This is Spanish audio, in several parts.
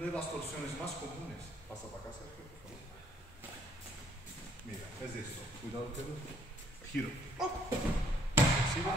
una de las torsiones más comunes. Pasa para acá, Sergio, por favor. Mira, es esto. Cuidado que giro. Flexible.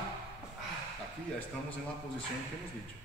Aquí ya estamos en la posición que hemos dicho.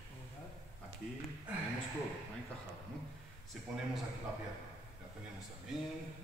Aquí tenemos todo, ha encajado, ¿no? Si ponemos aquí la pierna, ya tenemos también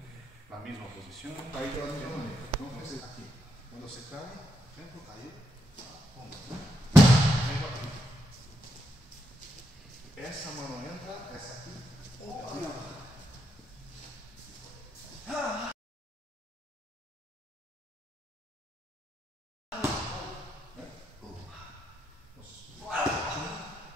la misma posición. Caído de la. Entonces, aquí, cuando se cae, ejemplo, ¿no? Vengo aquí. Essa mano entra, essa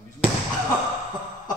Amusement.